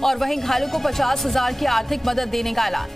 और वहीं घायलों को पचास हज़ार की आर्थिक मदद देने का ऐलान।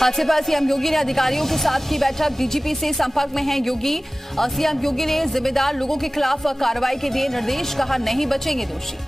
हादसे पर सीएम योगी ने अधिकारियों के साथ की बैठक। डीजीपी से संपर्क में हैं योगी। सीएम योगी ने जिम्मेदार लोगों के खिलाफ कार्रवाई के दिए निर्देश। कहा, नहीं बचेंगे दोषी।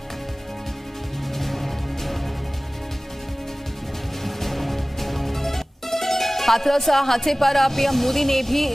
हाथरस हादसे पर पीएम मोदी ने भी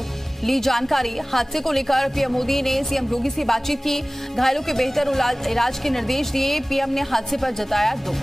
ली जानकारी। हादसे को लेकर पीएम मोदी ने सीएम योगी से बातचीत की। घायलों के बेहतर इलाज के निर्देश दिए। पीएम ने हादसे पर जताया दुख।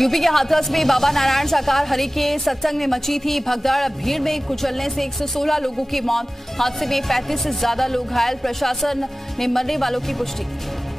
यूपी के हाथरस में बाबा नारायण साकार हरि के सत्संग में मची थी भगदड़। भीड़ में कुचलने से 116 लोगों की मौत। हादसे में 35 से ज़्यादा लोग घायल। प्रशासन ने मरने वालों की पुष्टि की।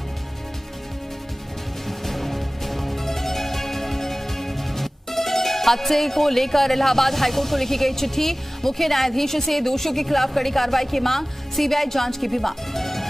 हादसे को लेकर इलाहाबाद हाईकोर्ट को लिखी गई चिट्ठी। मुख्य न्यायाधीश से दोषियों के खिलाफ कड़ी कार्रवाई की मांग। सीबीआई जाँच की भी मांग।